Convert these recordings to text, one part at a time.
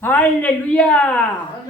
할렐루야.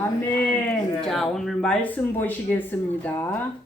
아멘. 자, 오늘 말씀 보시겠습니다.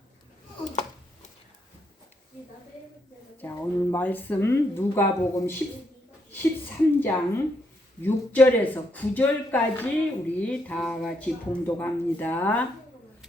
자, 오늘 말씀 누가복음 10, 13장 6절에서 9절까지 우리 다 같이 봉독합니다.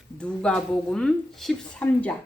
누가복음 13장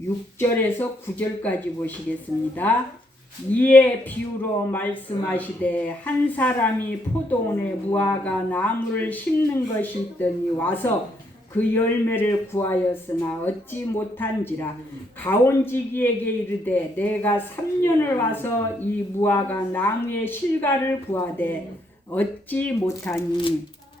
6절에서 9절까지 보시겠습니다. 이에 비유로 말씀하시되 한 사람이 포도원에 무화과 나무를 심는 것이 있더니 와서 그 열매를 구하였으나 얻지 못한지라 가온지기에게 이르되 내가 3년을 와서 이 무화과 나무의 실과를 구하되 얻지 못하니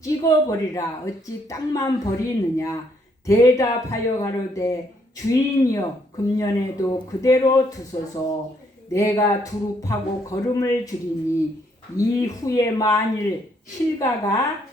찍어버리라. 어찌 땅만 버리느냐? 대답하여 가로되 주인이여 금년에도 그대로 두소서 내가 두릅하고 걸음을 줄이니 이후에 만일 실가가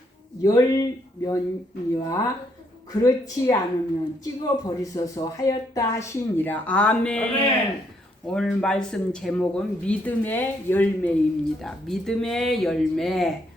열면이와 그렇지 않으면 찍어버리소서 하였다 하시니라 아멘. 아멘. 오늘 말씀 제목은 믿음의 열매입니다 믿음의 열매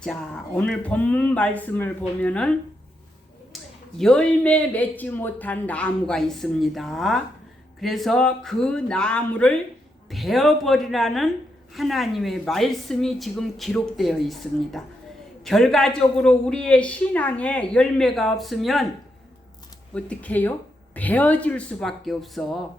자 오늘 본문 말씀을 보면은 열매 맺지 못한 나무가 있습니다. 그래서 그 나무를 베어버리라는 하나님의 말씀이 지금 기록되어 있습니다. 결과적으로 우리의 신앙에 열매가 없으면 어떻게 해요? 베어질 수밖에 없어.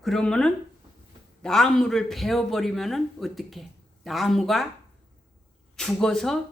그러면은 나무를 베어버리면은 어떻게? 나무가 죽어서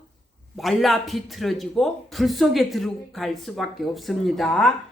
말라 비틀어지고 불 속에 들어갈 수밖에 없습니다.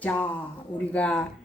자, 우리가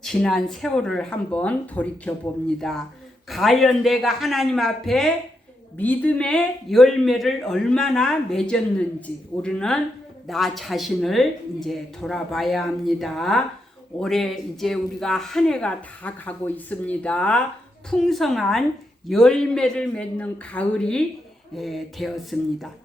지난 세월을 한번 돌이켜 봅니다. 과연 내가 하나님 앞에 믿음의 열매를 얼마나 맺었는지 우리는 나 자신을 이제 돌아봐야 합니다. 올해 이제 우리가 한 해가 다 가고 있습니다. 풍성한 열매를 맺는 가을이 예, 되었습니다.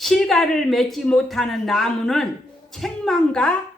실과를 맺지 못하는 나무는 책망과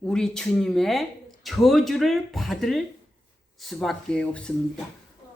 우리 주님의 저주를 받을 수밖에 없습니다.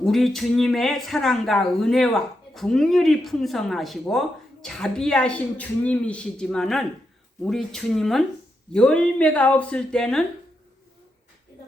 우리 주님의 사랑과 은혜와 국률이 풍성하시고 자비하신 주님이시지만은 우리 주님은 열매가 없을 때는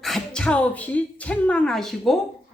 가차 없이 책망하시고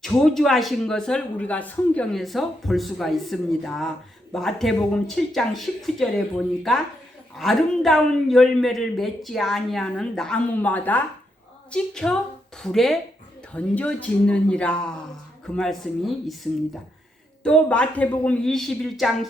조주하신 것을 우리가 성경에서 볼 수가 있습니다. 마태복음 7장 19절에 보니까 아름다운 열매를 맺지 아니하는 나무마다 찍혀 불에 던져지느니라 그 말씀이 있습니다. 또 마태복음 21장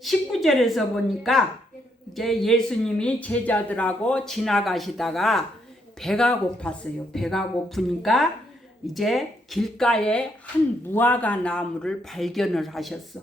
19절에서 보니까 이제 예수님이 제자들하고 지나가시다가 배가 고팠어요. 배가 고프니까 이제 길가에 한 무화과 나무를 발견을 하셨어.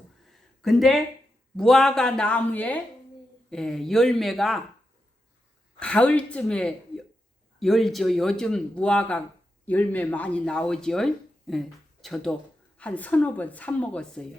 근데 무화과 나무에 예, 열매가 가을쯤에 열죠. 요즘 무화과 열매 많이 나오죠. 예, 저도 한 서너 번 사 먹었어요.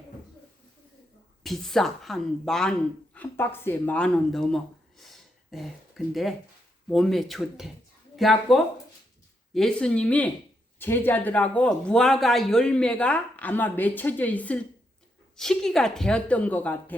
비싸 한 만 한 박스에 만 원 넘어. 예, 근데 몸에 좋대. 그래갖고 예수님이 제자들하고 무화과 열매가 아마 맺혀져 있을 시기가 되었던 것 같아.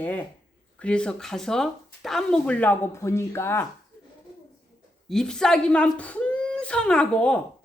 그래서 가서 따 먹으려고 보니까 잎사귀만 풍성하고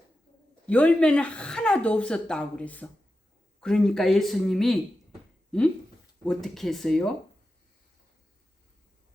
열매는 하나도 없었다고 그랬어. 그러니까 예수님이 응? 어떻게 했어요?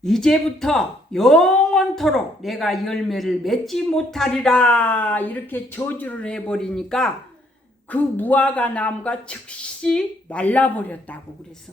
이제부터 영원토록 내가 열매를 맺지 못하리라 이렇게 저주를 해버리니까 그 무화과 나무가 즉시 말라버렸다고 그랬어.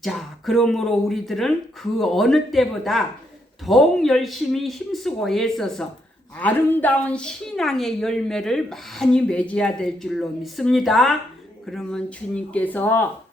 자, 그러므로 우리들은 그 어느 때보다 더욱 열심히 힘쓰고 애써서 아름다운 신앙의 열매를 많이 맺어야 될 줄로 믿습니다. 그러면 주님께서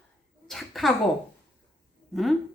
착하고 응?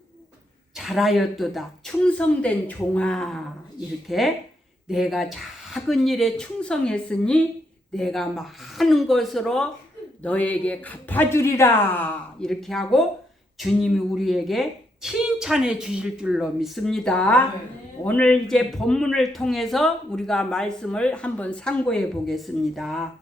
잘하였도다 충성된 종아 이렇게 내가 작은 일에 충성했으니 내가 많은 것으로 너에게 갚아주리라 이렇게 하고 주님이 우리에게 칭찬해 주실 줄로 믿습니다. 오늘 이제 본문을 통해서 우리가 말씀을 한번 상고해 보겠습니다.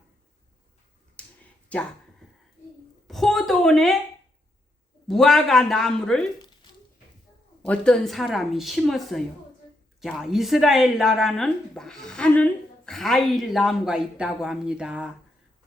자, 포도원에 무화과 나무를 어떤 사람이 심었어요. 자, 이스라엘 나라는 많은 과일 나무가 있다고 합니다.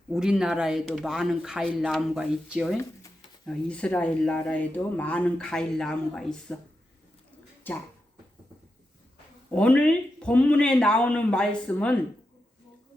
우리나라에도 많은 과일 나무가 있죠. 어, 이스라엘 나라에도 많은 과일 나무가 있어. 자, 오늘 본문에 나오는 말씀은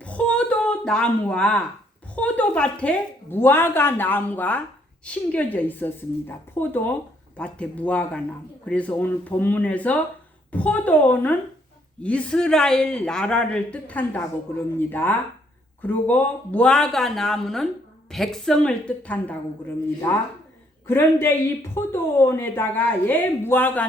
포도나무와 포도밭에 무화과 나무가 심겨져 있었습니다. 포도밭에 무화과 나무. 그래서 오늘 본문에서 포도는 이스라엘 나라를 뜻한다고 그럽니다. 그리고 무화과 나무는 백성을 뜻한다고 그럽니다. 그런데 이 포도원에다가 왜 무화과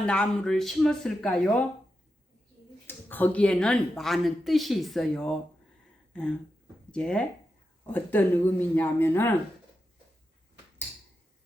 나무를 심었을까요? 거기에는 많은 뜻이 있어요. 어, 이제 어떤 의미냐면은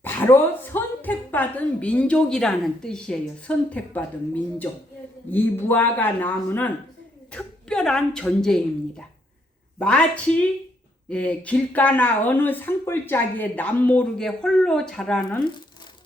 바로 선택받은 민족이라는 뜻이에요. 선택받은 민족. 이 무화과 나무는 특별한 존재입니다. 마치 예, 길가나 어느 산골짜기에 남모르게 홀로 자라는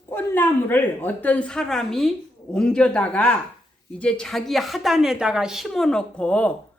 꽃나무를 어떤 사람이 옮겨다가 이제 자기 하단에다가 심어놓고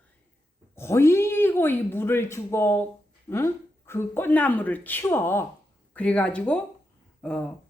고이고이 물을 주고 응? 그 꽃나무를 키워 그래가지고 어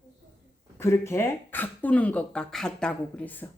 그렇게 가꾸는 것과 같다고 그랬어.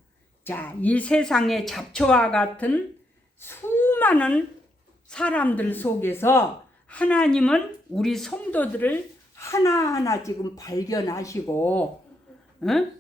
자, 이 세상의 잡초와 같은 수많은 사람들 속에서 하나님은 우리 성도들을 하나하나 지금 발견하시고 응?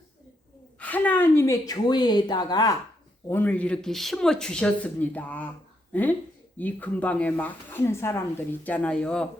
하나님의 교회에다가 오늘 이렇게 심어 주셨습니다. 응? 이 근방에 많은 사람들 있잖아요.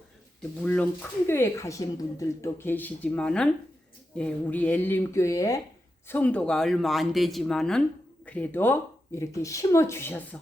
물론 큰 교회 가신 분들도 계시지만은 예, 우리 엘림 교회 성도가 얼마 안 되지만은 그래도 이렇게 심어 주셨어.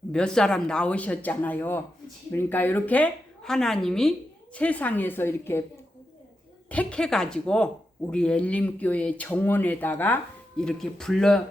몇 사람 나오셨잖아요. 그러니까 이렇게 하나님이 세상에서 이렇게 택해 가지고 우리 엘림 교회 정원에다가 이렇게 불러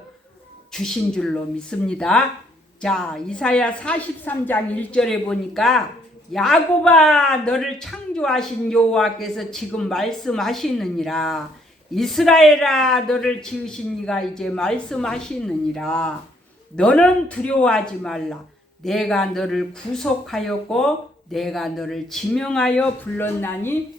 주신 줄로 믿습니다. 자, 이사야 43장 1절에 보니까 야곱아 너를 창조하신 여호와께서 지금 말씀하시느니라 이스라엘아 너를 지으신 이가 이제 말씀하시느니라. 너는 두려워하지 말라. 내가 너를 구속하였고 내가 너를 지명하여 불렀나니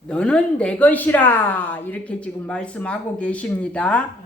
너는 내 것이라. 이렇게 지금 말씀하고 계십니다.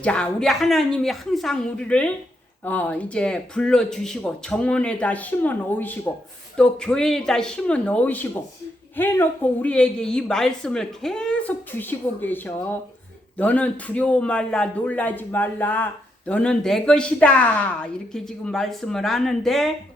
자, 우리 하나님이 항상 우리를 어, 이제 불러 주시고 정원에다 심어 놓으시고 또 교회에다 심어 놓으시고 해놓고 우리에게 이 말씀을 계속 주시고 계셔. 너는 두려워 말라, 놀라지 말라, 너는 내 것이다. 이렇게 지금 말씀을 하는데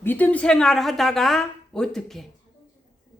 믿음 생활 하다가 어떻게?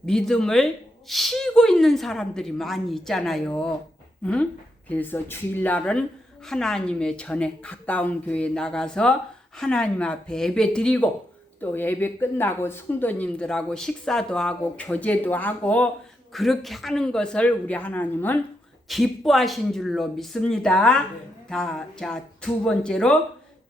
믿음을 쉬고 있는 사람들이 많이 있잖아요. 응? 그래서 주일날은 하나님의 전에 가까운 교회에 나가서 하나님 앞에 예배 드리고 또 예배 끝나고 성도님들하고 식사도 하고 교제도 하고 그렇게 하는 것을 우리 하나님은 기뻐하신 줄로 믿습니다. 다, 자, 두 번째로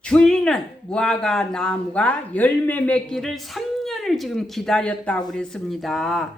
주인은 무화과 나무가 열매 맺기를 3년을 지금 기다렸다고 그랬습니다.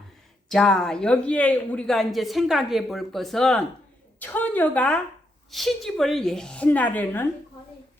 자, 여기에 우리가 이제 생각해 볼 것은 처녀가 시집을 옛날에는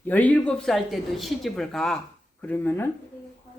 17살 때도 시집을 가. 그러면은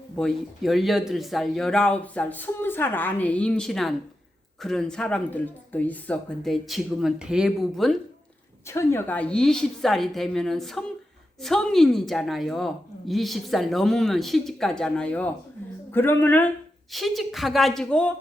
뭐 18살, 19살, 20살 안에 임신한 그런 사람들도 있어. 근데 지금은 대부분 처녀가 20살이 되면은 성, 성인이잖아요. 20살 넘으면 시집 가잖아요. 그러면은 시집 가가지고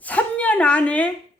3년 안에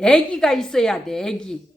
아기가 있어야 돼, 아기.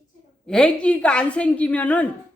아기가 안 생기면은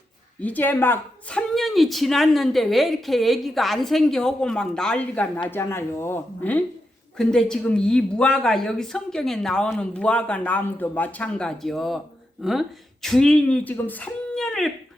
이제 막 3년이 지났는데 왜 이렇게 아기가 안 생겨 하고 막 난리가 나잖아요. 응? 근데 지금 이 무화과 여기 성경에 나오는 무화과 나무도 마찬가지요. 어? 주인이 지금 3년을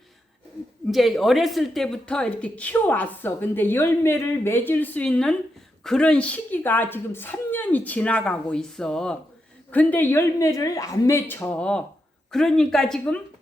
이제 어렸을 때부터 이렇게 키워왔어. 근데 열매를 맺을 수 있는 그런 시기가 지금 3년이 지나가고 있어. 근데 열매를 안 맺혀. 그러니까 지금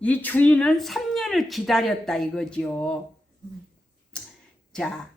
이 주인은 3년을 기다렸다 이거지요. 자,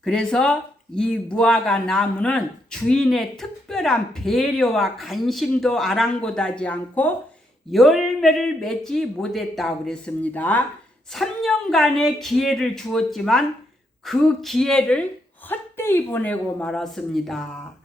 그래서 이 무화과 나무는 주인의 특별한 배려와 관심도 아랑곳하지 않고 열매를 맺지 못했다고 그랬습니다. 3년간의 기회를 주었지만 그 기회를 헛되이 보내고 말았습니다.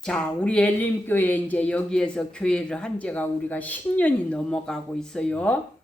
자, 우리 엘림교회 이제 여기에서 교회를 한 지가 우리가 10년이 넘어가고 있어요.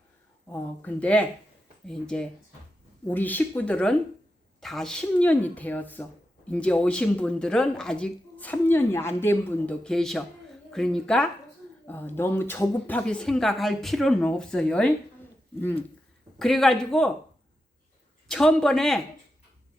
어, 근데 이제 우리 식구들은 다 10년이 되었어. 이제 오신 분들은 아직 3년이 안 된 분도 계셔. 그러니까 어, 너무 조급하게 생각할 필요는 없어요. 음. 그래가지고 전번에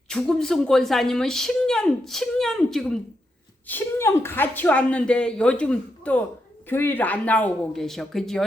죽음승 권사님은 10년 10년 지금 10년 같이 왔는데 요즘 또 교회를 안 나오고 계셔. 그죠?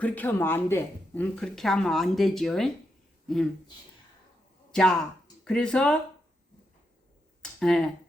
그렇게 하면 안 돼. 응, 그렇게 하면 안 되죠. 응. 자, 그래서 예.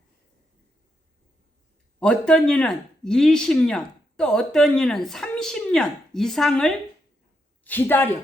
어떤 이는 20년, 또 어떤 이는 30년 이상을 기다려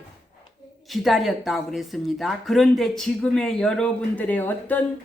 기다렸다고 그랬습니다. 그런데 지금의 여러분들의 어떤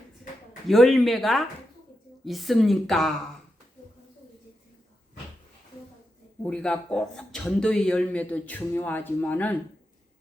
열매가 있습니까? 우리가 꼭 전도의 열매도 중요하지만은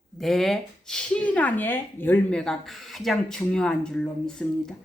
내 신앙의 열매가 가장 중요한 줄로 믿습니다.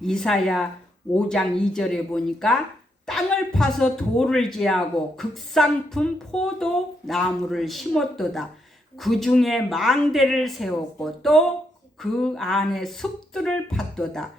이사야 5장 2절에 보니까 땅을 파서 돌을 제하고 극상품 포도 나무를 심었도다. 그 중에 망대를 세웠고 또 그 안에 숲들을 팠도다.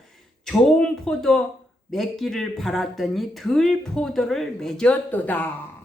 좋은 포도 맺기를 바랐더니 들 포도를 맺었도다.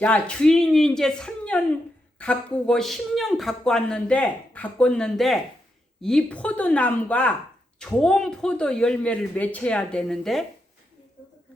자, 주인이 이제 3년 가꾸고 10년 갖고 왔는데, 가꿨는데, 이 포도나무가 좋은 포도 열매를 맺혀야 되는데,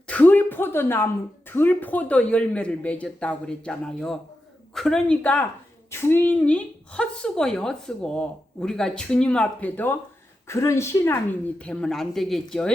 들 포도나무, 들 포도 열매를 맺었다고 그랬잖아요. 그러니까 주인이 헛수고요, 헛수고. 우리가 주님 앞에도 그런 신앙인이 되면 안 되겠죠.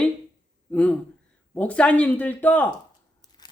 응. 목사님들도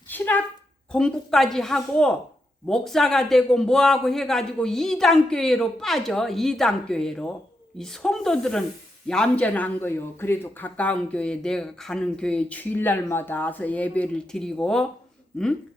신학 공부까지 하고 목사가 되고 뭐하고 해가지고 이단교회로 빠져 이단교회로 이 성도들은 얌전한 거요 그래도 가까운 교회 내가 가는 교회 주일날마다 와서 예배를 드리고 응?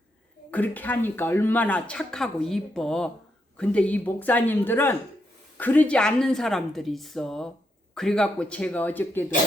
그렇게 하니까 얼마나 착하고 이뻐 근데 이 목사님들은 그러지 않는 사람들이 있어 그래갖고 제가 어저께도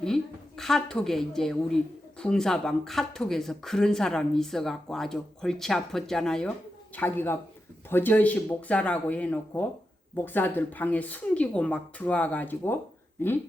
우리 이? 카톡에 이제 우리 붕사방 카톡에서 그런 사람이 있어갖고 아주 골치 아팠잖아요. 자기가 버젓이 목사라고 해놓고 목사들 방에 숨기고 막 들어와가지고 응?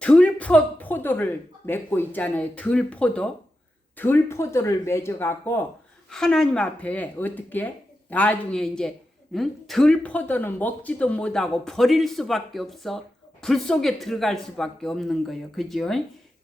들포 포도를 맺고 있잖아요. 들포도 들포도를 맺어갖고 하나님 앞에 어떻게 나중에 이제 응? 들포도는 먹지도 못하고 버릴 수밖에 없어. 불 속에 들어갈 수밖에 없는 거예요. 그죠?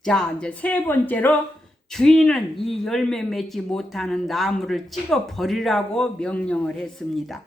자, 이제 세 번째로 주인은 이 열매 맺지 못하는 나무를 찍어 버리라고 명령을 했습니다.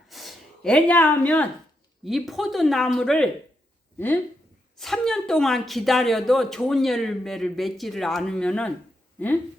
왜냐하면 이 포도나무를 응? 3년 동안 기다려도 좋은 열매를 맺지를 않으면은 응?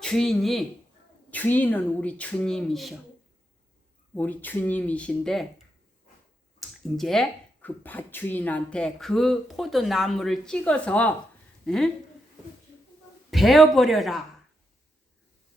주인이 주인은 우리 주님이셔. 우리 주님이신데 이제 그 밭 주인한테 그 포도나무를 찍어서 응? 베어버려라.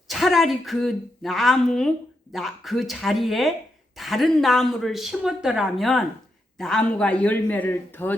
차라리 그 나무 나, 그 자리에 다른 나무를 심었더라면 나무가 열매를 더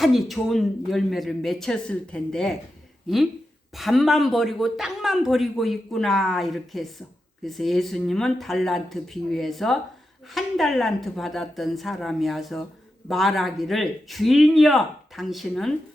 많이 좋은 열매를 맺혔을 텐데 응? 밭만 버리고 땅만 버리고 있구나 이렇게 했어. 그래서 예수님은 달란트 비유에서 한 달란트 받았던 사람이 와서 말하기를 주인이여 당신은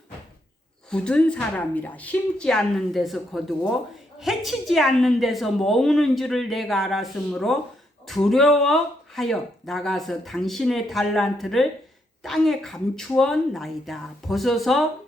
굳은 사람이라 심지 않는 데서 거두고 해치지 않는 데서 모으는 줄을 내가 알았으므로 두려워하여 나가서 당신의 달란트를 땅에 감추었나이다. 벗어서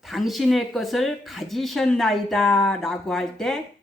당신의 것을 가지셨나이다. 라고 할 때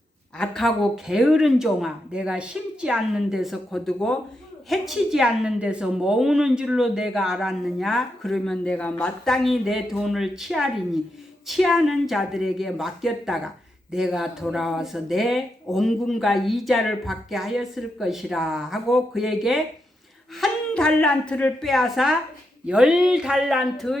악하고 게으른 종아 내가 심지 않는 데서 거두고 해치지 않는 데서 모으는 줄로 내가 알았느냐? 그러면 내가 마땅히 내 돈을 치하리니 치하는 자들에게 맡겼다가 내가 돌아와서 내 온금과 이자를 받게 하였을 것이라 하고 그에게 한 달란트를 빼앗아 열 달란트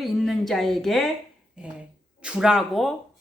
있는 자에게 예, 주라고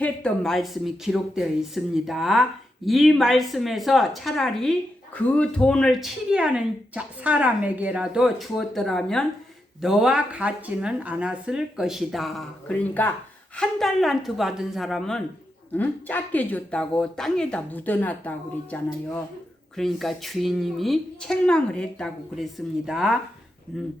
했던 말씀이 기록되어 있습니다. 이 말씀에서 차라리 그 돈을 치리하는 자- 사람에게라도 주었더라면 너와 같지는 않았을 것이다. 그러니까 한 달란트 받은 사람은 응? 작게 줬다고 땅에다 묻어놨다고 그랬잖아요. 그러니까 주인님이 책망을 했다고 그랬습니다. 음,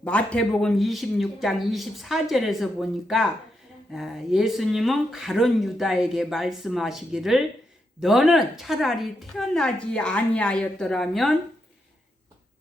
마태복음 26장 24절에서 보니까 아, 예수님은 가론 유다에게 말씀하시기를 너는 차라리 태어나지 아니하였더라면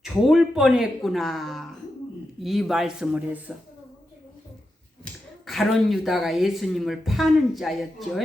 좋을 뻔했구나 이 말씀을 했어. 가론 유다가 예수님을 파는 자였죠.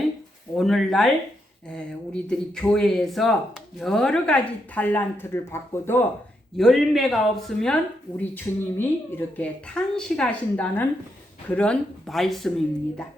오늘날 에, 우리들이 교회에서 여러 가지 달란트를 받고도 열매가 없으면 우리 주님이 이렇게 탄식하신다는 그런 말씀입니다.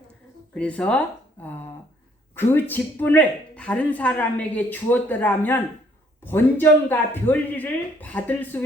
그래서 어, 그 직분을 다른 사람에게 주었더라면 본전과 별일을 받을 수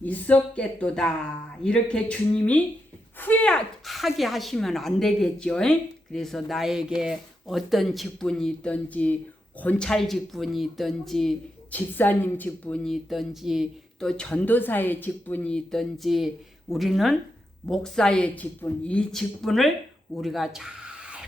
있었겠도다. 이렇게 주님이 후회하게 하시면 안 되겠죠. 그래서 나에게 어떤 직분이 있든지 곤찰 직분이 있든지 집사님 직분이 있든지 또 전도사의 직분이 있든지 우리는 목사의 직분 이 직분을 우리가 잘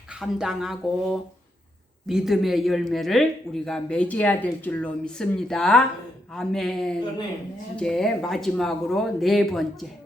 감당하고 믿음의 열매를 우리가 맺어야 될 줄로 믿습니다. 아멘. 이제 마지막으로 네 번째.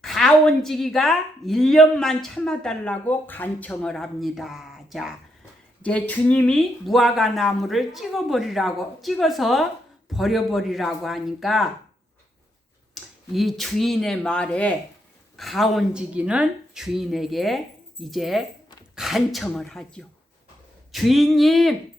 가온지기가 1년만 참아달라고 간청을 합니다. 자, 이제 주님이 무화과 나무를 찍어버리라고, 찍어서 버려버리라고 하니까 이 주인의 말에 가온지기는 주인에게 이제 간청을 하죠. 주인님,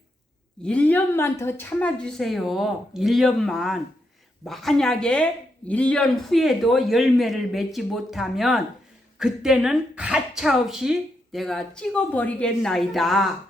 1년만 더 참아주세요. 1년만. 만약에 1년 후에도 열매를 맺지 못하면 그때는 가차없이 내가 찍어버리겠나이다.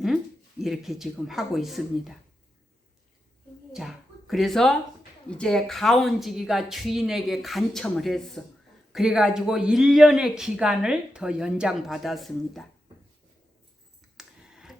응? 이렇게 지금 하고 있습니다. 자, 그래서 이제 가온지기가 주인에게 간청을 했어. 그래가지고 1년의 기간을 더 연장받았습니다.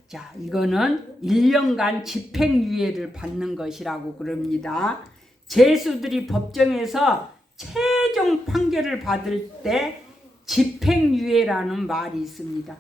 자, 이거는 1년간 집행유예를 받는 것이라고 그럽니다. 제수들이 법정에서 최종 판결을 받을 때 집행유예라는 말이 있습니다.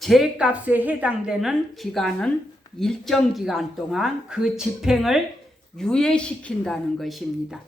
죄값에 해당되는 기간은 일정 기간 동안 그 집행을 유예시킨다는 것입니다.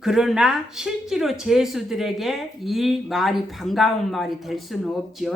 그러나 실제로 제수들에게 이 말이 반가운 말이 될 수는 없죠.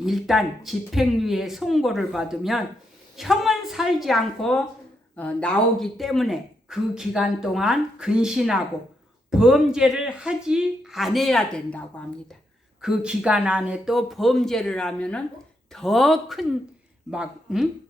일단 집행유예 선고를 받으면 형은 살지 않고 어, 나오기 때문에 그 기간 동안 근신하고 범죄를 하지 않아야 된다고 합니다. 그 기간 안에 또 범죄를 하면은 더 큰막 응?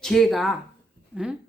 죄가 응?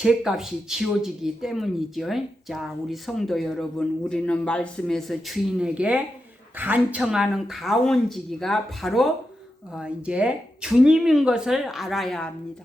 죄값이 지워지기 때문이죠. 자, 우리 성도 여러분, 우리는 말씀에서 주인에게 간청하는 가온지기가 바로 어, 이제 주님인 것을 알아야 합니다.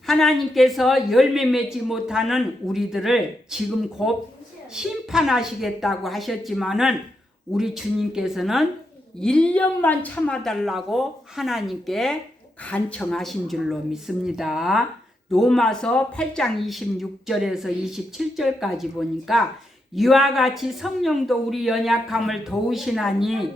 하나님께서 열매 맺지 못하는 우리들을 지금 곧 심판하시겠다고 하셨지만은 우리 주님께서는 1년만 참아달라고 하나님께 간청하신 줄로 믿습니다. 로마서 8장 26절에서 27절까지 보니까 이와 같이 성령도 우리 연약함을 도우시나니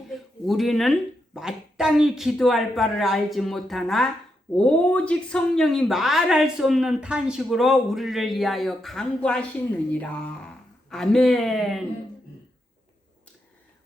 우리는 마땅히 기도할 바를 알지 못하나 오직 성령이 말할 수 없는 탄식으로 우리를 위하여 강구하시느니라. 아멘.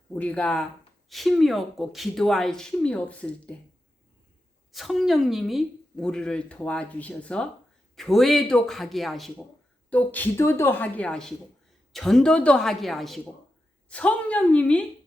우리가 힘이 없고 기도할 힘이 없을 때 성령님이 우리를 도와주셔서 교회도 가게 하시고 또 기도도 하게 하시고 전도도 하게 하시고 성령님이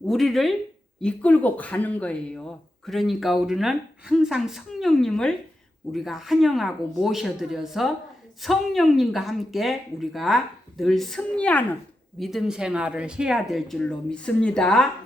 우리를 이끌고 가는 거예요. 그러니까 우리는 항상 성령님을 우리가 환영하고 모셔드려서 성령님과 함께 우리가 늘 승리하는 믿음 생활을 해야 될 줄로 믿습니다.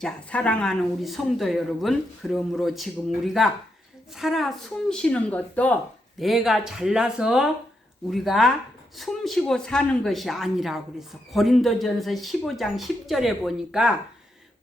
자, 사랑하는 우리 성도 여러분, 그러므로 지금 우리가 살아 숨 쉬는 것도 내가 잘나서 우리가 숨 쉬고 사는 것이 아니라고 그래서 고린도전서 15장 10절에 보니까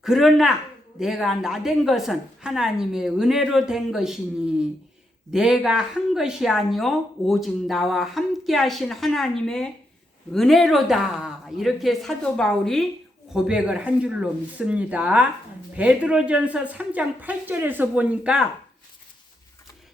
그러나 내가 나 된 것은 하나님의 은혜로 된 것이니 내가 한 것이 아니요 오직 나와 함께 하신 하나님의 은혜로다. 이렇게 사도 바울이 고백을 한 줄로 믿습니다. 베드로전서 3장 8절에서 보니까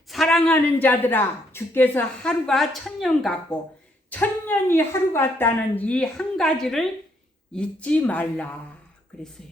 사랑하는 자들아 주께서 하루가 천년 같고 천년이 하루 같다는 이 한 가지를 잊지 말라 그랬어요.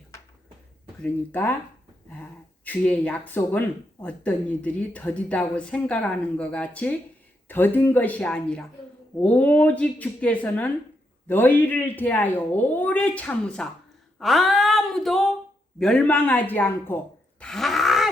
그러니까 아, 주의 약속은 어떤 이들이 더디다고 생각하는 것 같이 더딘 것이 아니라 오직 주께서는 너희를 대하여 오래 참으사 아무도 멸망하지 않고 다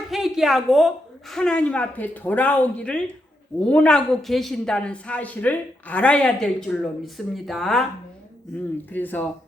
회개하고 하나님 앞에 돌아오기를 원하고 계신다는 사실을 알아야 될 줄로 믿습니다. 음, 그래서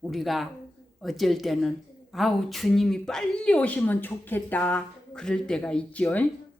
우리가 어쩔 때는 아우 주님이 빨리 오시면 좋겠다 그럴 때가 있죠.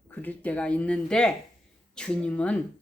그럴 때가 있는데 주님은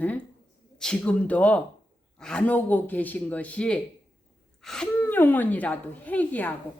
에? 지금도 안 오고 계신 것이 한 영혼이라도 회개하고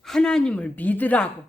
하나님을 믿으라고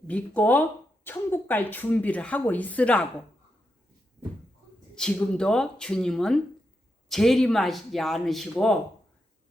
믿고 천국 갈 준비를 하고 있으라고 지금도 주님은 재림하시지 않으시고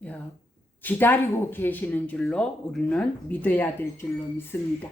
어, 기다리고 계시는 줄로 우리는 믿어야 될 줄로 믿습니다.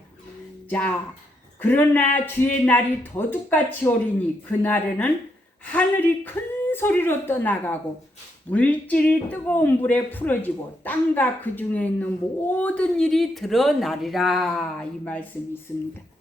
자, 그러나 주의 날이 도둑같이 오리니 그날에는 하늘이 큰 소리로 떠나가고 물질이 뜨거운 불에 풀어지고 땅과 그 중에 있는 모든 일이 드러나리라 이 말씀이 있습니다.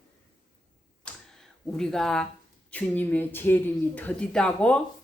우리가 주님의 재림이 더디다고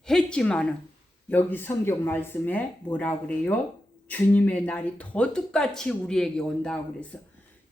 생각했지만은 여기 성경 말씀에 뭐라 그래요? 주님의 날이 도둑같이 우리에게 온다고 그래서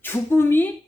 죽음이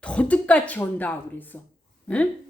도둑같이 온다고 그래서 응?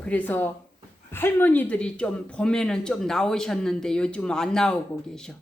그래서 할머니들이 좀 봄에는 좀 나오셨는데 요즘 안 나오고 계셔.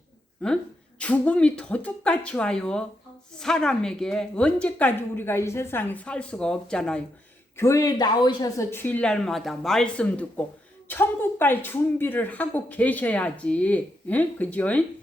응? 죽음이 도둑같이 와요. 사람에게 언제까지 우리가 이 세상에 살 수가 없잖아요. 교회 나오셔서 주일날마다 말씀 듣고 천국 갈 준비를 하고 계셔야지. 예? 그죠? 예?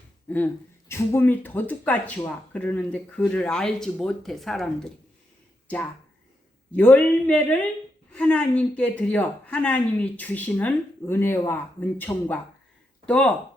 죽음이 도둑같이 와. 그러는데 그를 알지 못해 사람들이. 자, 열매를 하나님께 드려 하나님이 주시는 은혜와 은총과 또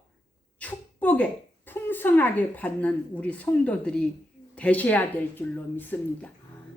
축복에 풍성하게 받는 우리 성도들이 되셔야 될 줄로 믿습니다.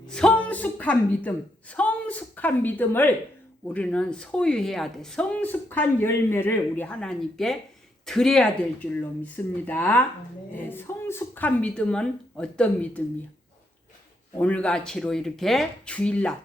성숙한 믿음, 성숙한 믿음을 우리는 소유해야 돼. 성숙한 열매를 우리 하나님께 드려야 될 줄로 믿습니다. 네, 성숙한 믿음은 어떤 믿음이요? 오늘같이로 이렇게 주일날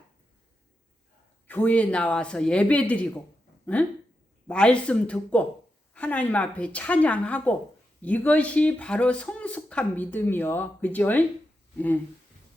교회 나와서 예배 드리고 응? 말씀 듣고 하나님 앞에 찬양하고 이것이 바로 성숙한 믿음이요. 그죠? 예.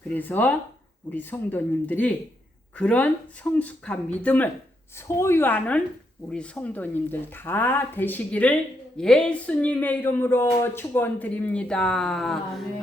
그래서 우리 성도님들이 그런 성숙한 믿음을 소유하는 우리 성도님들 다 되시기를 예수님의 이름으로 축원드립니다. 아멘.